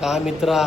का मित्रा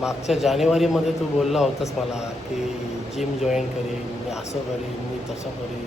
मागच्या जानेवारीमध्ये तू बोलला होतास मला की जिम जॉईन करीन मी असं करीन मी तसं करीन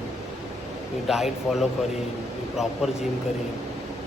मी डाएट फॉलो करीन मी प्रॉपर जिम करीन.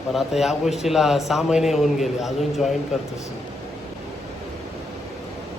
पण आता या गोष्टीला सहा महिने होऊन गेले अजून जॉईन करतोस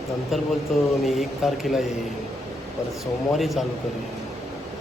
नंतर बोलतो मी एक तारखेला येईन परत सोमवारी चालू करीन.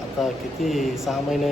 आता किती सहा महिने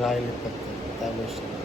राहिले फक्त त्या गोष्टीला.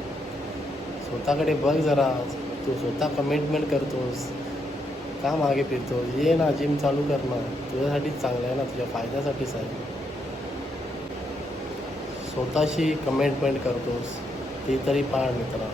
स्वतःकडे बघ जरा तू स्वतः कमिटमेंट करतोस. का मागे फिरतो ये ना जिम चालू कर ना तुझ्यासाठीच चांगलं आहे ना तुझ्या फायद्यासाठीच आहे स्वतःशी कमिटमेंट करतोस. ती तरी पाळ मित्रा.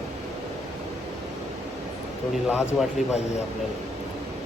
थोडी लाज वाटली पाहिजे आपल्याला.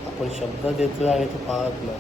आपण शब्द देतोय आणि तू पाहत ना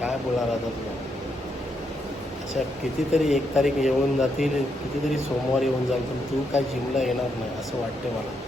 काय बोलणार आता तुला अशा कितीतरी एक तारीख येऊन जातील कितीतरी सोमवार येऊन जाईल पण तू काय जिमला येणार नाही असं वाटते मला.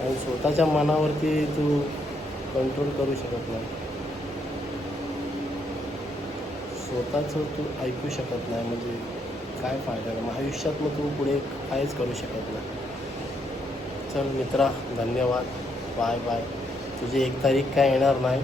आणि स्वतःच्या मनावरती तू कंट्रोल करू शकत नाही. स्वतःचं तू ऐकू शकत नाही म्हणजे काय फायदा? मग आयुष्यात मग तू पुढे काहीच करू शकत नाही. चल मित्रा धन्यवाद. Bye bye. तुझी एक तारीख काय येणार नाही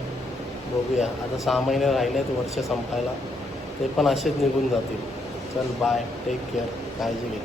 बघूया. आता सहा महिने राहिले आहेत वर्ष संपायला. ते पण असेच निघून जातील. चल बाय. टेक केअर काळजी घे.